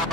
สว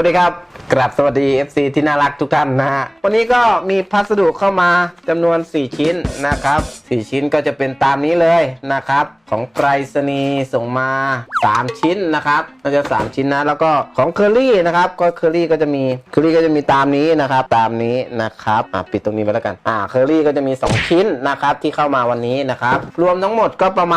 ัสดีครับ กราบสวัสดี FC ที่น่ารักทุกท่านนะฮะ วันนี้ก็มีพัสดุเข้ามาจำนวน 4 ชิ้นนะครับ 4 ชิ้นก็จะเป็นตามนี้เลยนะครับ ของไกรสนีส่งมา 3 ชิ้นนะครับน่าจะ 3 ชิ้นนะ แล้วก็ของเคอรี่นะครับ ก็เคอรี่ก็จะมีเคอรี่ก็จะมีตามนี้นะครับ ตามนี้นะครับ อะปิดตรงนี้ไปแล้วกัน อ่าเคอรี่ก็จะมี 2 ชิ้นนะครับที่เข้ามาวันนี้นะครับ รวมทั้งหมดก็ประม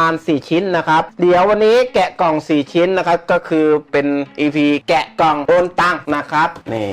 าณ 4 ชิ้นนะครับ เดี๋ยววันนี้แกะกล่อง 4 ชิ้นนะครับ ก็คือเป็น EP แกะกล่องโอนตังค์นะครับนี่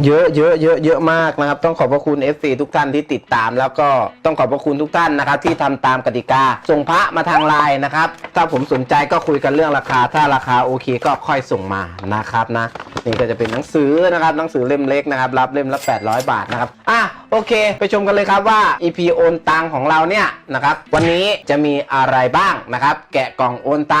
เยอะเยอะเยอะเยอะมากนะครับ ต้องขอบพระคุณ FC ทุกท่านที่ติดตาม แล้วก็ต้องขอบพระคุณทุกท่านนะครับ ที่ทำตามกติกา ส่งพระมาทางไลน์นะครับ ถ้าผมสนใจก็คุยกันเรื่องราคา ถ้าราคาโอเคก็ค่อยส่งมานะครับนะนี่ก็จะเป็นหนังสือนะครับหนังสือเล่มเล็กนะครับ รับเล่มละ 800 บาทนะครับอะโอเค ไปชมกันเลยครับว่า EP โอนตังของเราเนี่ยนะครับวันนี้จะมีอะไรบ้างนะครับ แกะกล่องโอนตั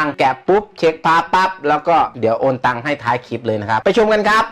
งแกะปุ๊บเช็คพาปั๊บแล้วก็เดี๋ยวโอนตังให้ท้ายคลิปเลยนะครับ ไปชมกันครับ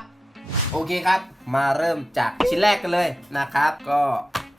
โอเคครับ มาเริ่มจากชิ้นแรกกันเลยนะครับ ก็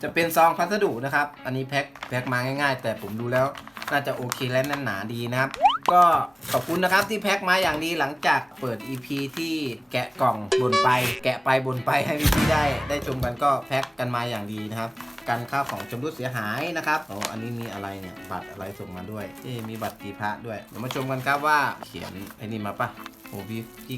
จะเป็นซองพัสดุนะครับ อันนี้แพ็คแพ็คมาง่าย ๆ แต่ผมดูแล้วน่าจะโอเคและแน่นหนาดีนะครับ ก็ขอบคุณนะครับที่แพ็คมาอย่างดีหลังจากเปิด EP ที่แกะกล่องบนไป แกะไปบนไปให้พี่ๆได้ ได้ชมกันก็แพ็คกันมาอย่างดีนะครับกันข้าวของชำรุดเสียหายนะครับโอ้อันนี้มีอะไรเนี่ยบัตรอะไรส่งมาด้วยเอ๊มีบัตรกีพระด้วยเดี๋ยวมาชมกันครับว่าเขียนไอ้นี่มาปะโอ้พี่พี่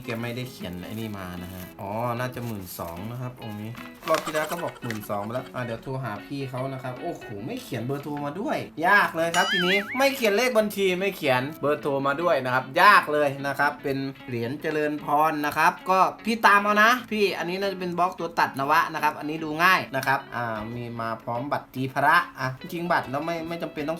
แกไม่ได้เขียนไอ้นี่มานะฮะอ๋อน่าจะหมื่นสองนะครับองค์นี้รอบที่แล้วก็บอกหมื่นสองไปแล้วอะเดี๋ยวโทรหาพี่เขานะครับโอ้โหไม่เขียนเบอร์โทรมาด้วย ยากเลยครับทีนี้ไม่เขียนเลขบัญชีไม่เขียนเบอร์โทรมาด้วยนะครับยากเลยนะครับเป็นเหรียญเจริญพรนะครับก็พี่ตามเอานะ พี่อันนี้น่าจะเป็นบล็อกตัวตัดนวะนะครับอันนี้ดูง่ายนะครับอ่ามีมาพร้อมบัตรตีพระอะจริงๆบัตรแล้วไม่ไม่จำเป็นต้อง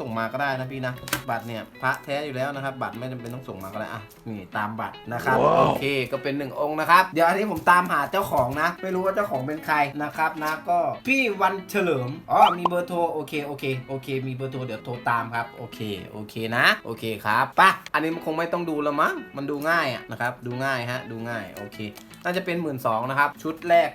ส่งมาก็ได้นะพี่นะบัตรเนี่ยพระแท้อยู่แล้วนะครับ บัตรไม่จำเป็นต้องส่งมาก็ได้อะนี่ตามบัตรนะครับโอเคก็เป็นหนึ่งองค์นะครับเดี๋ยวอันนี้ผมตามหาเจ้าของนะ ไม่รู้ว่าเจ้าของเป็นใครนะครับนะก็พี่วันเฉลิมอ๋อมีเบอร์โทรโอเคโอเคโอเค มีเบอร์โทรเดี๋ยวโทรตามครับโอเคโอเคนะ โอเคครับปะอันนี้มันคงไม่ต้องดูแล้วมั้งมันดูง่ายอะนะครับดูง่ายฮะดูง่ายโอเคน่าจะเป็น 1 2ื่นนะครับ ชุดแรก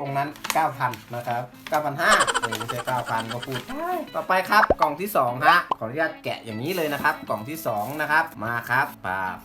องค์นั้น 9,000 นะครับ 9,500เออไม่ใช่9,000ก็พูดได้ต่อไปครับกล่องที่2ฮะขออนุญาตแกะอย่างนี้เลยนะครับ กล่องที่ 2 นะครับ มาครับปาบ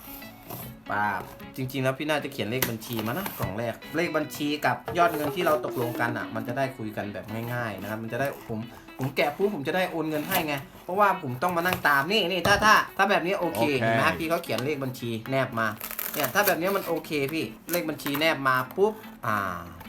ปาบจริง ๆ แล้วพี่น่าจะเขียนเลขบัญชีมานะกล่องแรกเลขบัญชีกับยอดเงินที่เราตกลงกันอะ มันจะได้คุยกันแบบง่ายๆนะครับมันจะได้ผมผมแกะปุ๊บผมจะได้โอนเงินให้ไง เพราะว่าผมต้องมานั่งตามนี่นี่ถ้าถ้าถ้าแบบนี้โอเคโอเคเห็นไหมพี่เขาเขียนเลขบัญชีแนบมา เนี่ยถ้าแบบนี้มันโอเคพี่เลขบัญชีแนบมาปุ๊บอ่า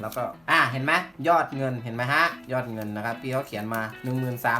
แล้วก็อ่าเห็นไหมยอดเงินเห็นไหมฮะ ยอดเงินนะครับพี่เขาเขียนมา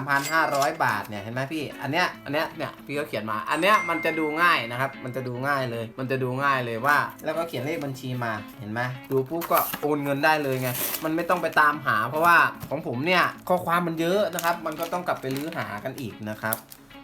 13,500 บาทเนี่ยเห็นไหมพี่ อันเนี้ยอันเนี้ยเนี่ยพี่เขาเขียนมา อันเนี้ยมันจะดูง่ายนะครับ มันจะดูง่ายเลย มันจะดูง่ายเลยว่า แล้วก็เขียนเลขบัญชีมาเห็นไหมดูปุ๊บก็โอนเงินได้เลยไงมันไม่ต้องไปตามหา เพราะว่าของผมเนี่ยข้อความมันเยอะนะครับ มันก็ต้องกลับไปรื้อหากันอีกนะครับ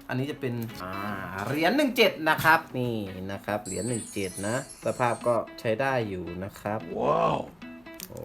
อันนี้จะเป็นอ่าเหรียญ17 นะครับ นี่นะครับ เหรียญ17 นะ สภาพก็ใช้ได้อยู่นะครับ ว้าว อ้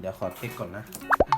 เดี๋ยวขอเช็คก่อนนะ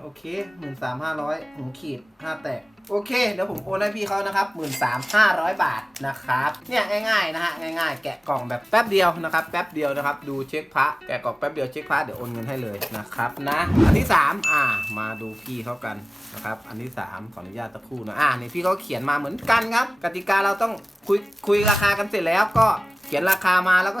โอเคหมื่นสามห้าร้อยหูขีดห้าแตก โอเค เดี๋ยวผมโอนให้พี่เขานะครับหมื่นสามห้าร้อยบาทนะครับ เนี่ยง่ายๆนะฮะ ง่ายๆ แกะกล่องแบบแป๊บเดียวนะครับ แป๊บเดียวนะครับ ดูเช็คพระ แกะกล่องแป๊บเดียวเช็คพระ เดี๋ยวโอนเงินให้เลยนะครับนะ อันที่สามอ่า มาดูพี่เขากันนะครับ อันที่สามขออนุญาตตะคู่นะ อ่านี่พี่เขาเขียนมาเหมือนกันครับ กติกาเราต้องคุยคุยราคากันเสร็จแล้วก็เขียนราคามาแล้วก็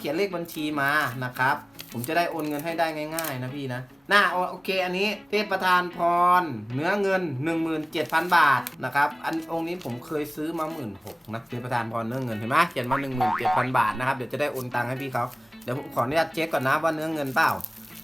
เขียนเลขบัญชีมานะครับ ผมจะได้โอนเงินให้ได้ง่าย ๆ นะพี่นะน่าโอเค อันนี้เทพประธานพร เนื้อเงิน 17,000 บาทนะครับ อันองค์นี้ผมเคยซื้อมา1 6ื่นนะเทพประธานพรเนื้อเงินเห็นไหมเขียนมา17,000 บาทนะครับ เดี๋ยวจะได้โอนตังค์ให้พี่เขาเดี๋ยวผมขออนุญาตเช็คก่อนนะว่าเนื้อเงินเปล่า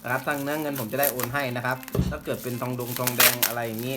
นะครับทางเนื้อเงินผมจะได้โอนให้นะครับ ถ้าเกิดเป็นทองดงทองแดงอะไรอย่างนี้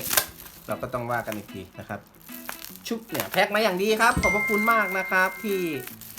เราก็ต้องว่ากันอีกทีนะครับ ชุบเนี่ยแพ็คมาอย่างดีครับ ขอบพระคุณมากนะครับที่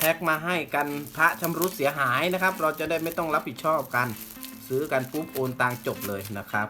พ็คมาให้กันพระชำรุดเสียหายนะครับ เราจะได้ไม่ต้องรับผิดชอบกัน ซื้อกันปุ๊บโอนตังจบเลยนะครับ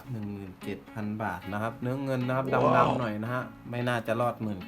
17,000 บาทนะครับ เนื้อเงินนะครับดำๆหน่อยนะฮะไม่น่าจะรอด 1 9ื่น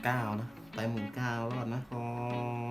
นะ ไปหมื่นเก้ารอดนะพอ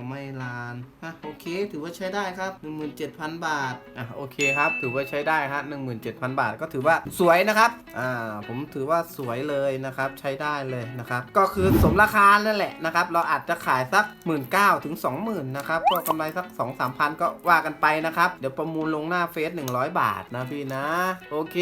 ไม่ลานอะโอเค ถือว่าใช้ได้ครับ 17,000 บาทอะโอเคครับ ถือว่าใช้ได้ฮะ17,000 บาทก็ถือว่าสวยนะครับอ่าผมถือว่าสวยเลยนะครับ ใช้ได้เลยนะครับ ก็คือสมราคานั่นแหละนะครับ เราอาจจะขายสัก 1 9ื่นถึง20,000นะครับ ก็กำไรสัก 2 3 0 0 0ก็ว่ากันไปนะครับ เดี๋ยวประมูลลงหน้าเฟซ100 บาทนะพี่นะ โอเค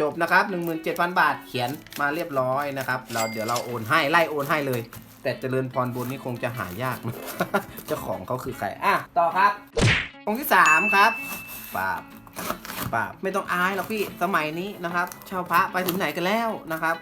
จบนะครับ 17,000 บาทเขียนมาเรียบร้อยนะครับ เราเดี๋ยวเราโอนให้ไล่โอนให้เลย แต่เจริญพรบุญนี่คงจะหายากนะเจ้าของเขาคือใครอะต่อครับ องค์ที่ 3 ครับปราบปราบไม่ต้องอายหรอกพี่สมัยนี้นะครับ ชาวพระไปถึงไหนกันแล้วนะครับ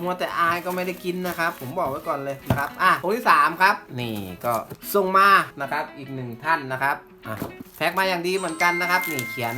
มัวแต่อายก็ไม่ได้กินนะครับ ผมบอกไว้ก่อนเลยนะครับอะองค์ที่ 3 ครับ นี่ก็ส่งมานะครับอีกหนึ่งท่านนะครับอะแพ็กมาอย่างดีเหมือนกันนะครับ นี่เขียน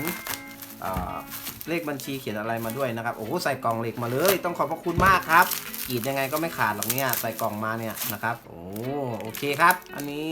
เอ่อ เลขบัญชีเขียนอะไรมาด้วยนะครับ โอ้โห ใส่กล่องเหล็กมาเลย ต้องขอบพระคุณมากครับกรีดยังไงก็ไม่ขาดหรอกเนี่ย ใส่กล่องมาเนี่ยนะครับ โอ้โอเคครับ อันนี้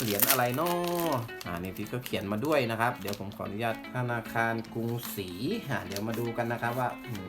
เหรียญอะไรเนาะอ่านี่พี่ก็เขียนมาด้วยนะครับ เดี๋ยวผมขออนุญาตธนาคารกรุงศรีอ่าเดี๋ยวมาดูกันนะครับว่า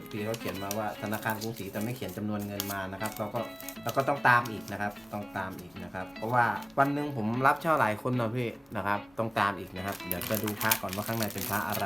พี่เขาเขียนมาว่าธนาคารกรุงศรีแต่ไม่เขียนจำนวนเงินมานะครับ เราก็เราก็ต้องตามอีกนะครับ ต้องตามอีกนะครับ เพราะว่าวันหนึ่งผมรับเช่าหลายคนนะพี่นะครับ ต้องตามอีกนะครับ เดี๋ยวจะดูพระก่อนว่าข้างในเป็นพระอะไร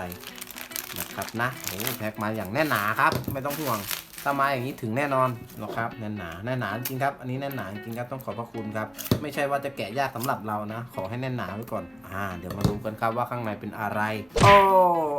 นะครับนะโอ้แพ็คมาอย่างแน่นหนาครับ ไม่ต้องห่วงถ้ามาอย่างนี้ถึงแน่นอนนะครับแน่นหนาแน่นหนาจริงครับอันนี้แน่นหนาจริงครับต้องขอบพระคุณครับ ไม่ใช่ว่าจะแกะยากสำหรับเรานะ ขอให้แน่นหนาไว้ก่อนอ่าเดี๋ยวมาดูกันครับว่าข้างในเป็นอะไรโอ้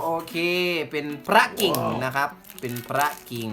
โอเค เป็นพระกิ่งนะครับ เป็นพระกิ่ง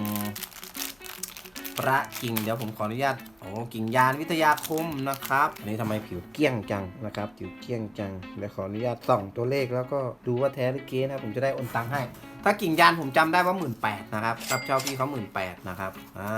พระกิ่งเดี๋ยวผมขออนุญาต โอ้กิ่งยานวิทยาคมนะครับอันนี้ทำไมผิวเกี้ยงจังนะครับ ผิวเกี้ยงจังเดี๋ยวขออนุญาตส่องตัวเลขแล้วก็ดูว่าแท้หรือเก๊นะผมจะได้โอนตังค์ให้ ถ้ากิ่งยานผมจำได้ว่า1 8ื่นนะครับรับเช่าพี่เขา1 8ื่นนะครับอ่า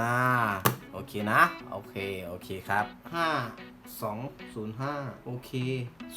โอเคนะ โอเค โอเคครับ5 2 0 5 โอเค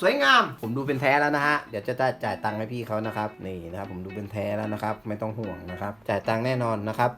สวยงาม ผมดูเป็นแท้แล้วนะฮะ เดี๋ยวจะได้จ่ายตังค์ให้พี่เขานะครับ นี่นะครับ ผมดูเป็นแท้แล้วนะครับ ไม่ต้องห่วงนะครับ จ่ายตังค์แน่นอนนะครับ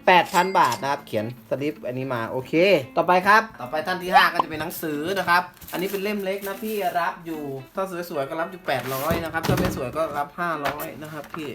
18,000 บาทนะครับ เขียนสลิปอันนี้มา โอเค ต่อไปครับ ต่อไปท่านที่ 5 ก็จะเป็นหนังสือนะครับ อันนี้เป็นเล่มเล็กนะพี่ รับอยู่ ถ้าสวยๆก็รับอยู่ 800 นะครับ ถ้าไม่สวยก็รับ 500 นะครับพี่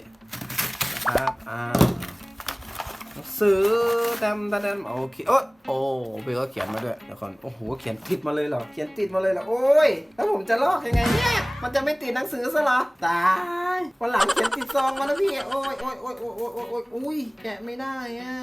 นะครับ อ่า หนังสือแตมแตมแตมโอเคโอ้โอ้เบลก็เขียนมาด้วยเดี๋ยวก่อนโอ้โหเขียนติดมาเลยเหรอเขียนติดมาเลยเหรอโอ้ยแล้วผมจะลอกยังไงเนี่ย มันจะไม่ติดหนังสือซะเหรอ ตายวันหลังเขียนติดซองมาแล้วพี่ โอ้ยโอ้ยโอ้ยโอ้ยโอ้ยโอ้ยโอ้ยอุ้ยแกะไม่ได้อะ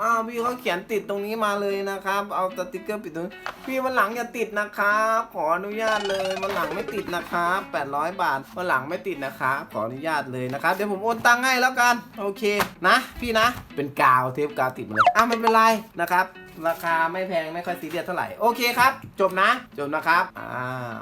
อ้าวพี่เขาเขียนติดตรงนี้มาเลยนะครับ เอาสติกเกอร์ปิดตรงนี้พี่วันหลังอย่าติดนะครับ ขออนุญาตเลยวันหลังไม่ติดนะครับ800 บาทวันหลังไม่ติดนะครับขออนุญาตเลยนะครับ เดี๋ยวผมโอนตังค์ให้แล้วกัน โอเคนะ พี่นะ เป็นกาวเทปกาวติดมาเลยอะไม่เป็นไรนะครับราคาไม่แพงไม่ค่อยซีเรียสเท่าไหร่ โอเคครับ จบนะ จบนะครับ อ่า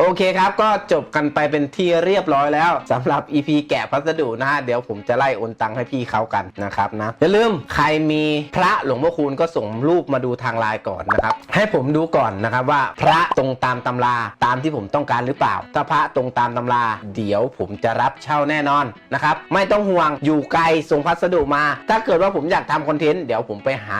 โอเคครับก็จบกันไปเป็นที่เรียบร้อยแล้วสำหรับ EP แกะพัสดุนะฮะเดี๋ยวผมจะไล่โอนตังค์ให้พี่เขากันนะครับนะอย่าลืมใครมีพระหลวงพ่อคูณก็ส่งรูปมาดูทางไลน์ก่อนนะครับ ให้ผมดูก่อนนะครับว่าพระตรงตามตำราตามที่ผมต้องการหรือเปล่า ถ้าพระตรงตามตำรา เดี๋ยวผมจะรับเช่าแน่นอนนะครับไม่ต้องห่วงอยู่ไกลส่งพัสดุมา ถ้าเกิดว่าผมอยากทำคอนเทนต์เดี๋ยวผมไปหา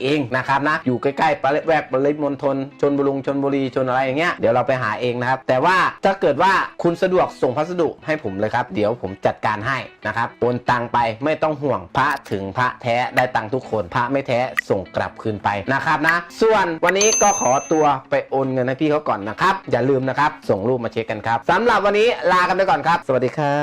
เองนะครับนะอยู่ใกล้ๆปริแวกปริมณฑลชนบุรีชนบุรีชนอะไรอย่างเงี้ยเดี๋ยวเราไปหาเองนะครับแต่ว่าถ้าเกิดว่าคุณสะดวกส่งพัสดุให้ผมเลยครับ เดี๋ยวผมจัดการให้นะครับโอนตังไปไม่ต้องห่วงพระถึงพระแท้ได้ตังทุกคน พระไม่แท้ส่งกลับคืนไปนะครับนะ ส่วนวันนี้ก็ขอตัวไปโอนเงินให้พี่เขาก่อนนะครับ อย่าลืมนะครับ ส่งรูปมาเช็คกันครับสำหรับวันนี้ลากันไปก่อนครับ สวัสดีครั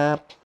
บ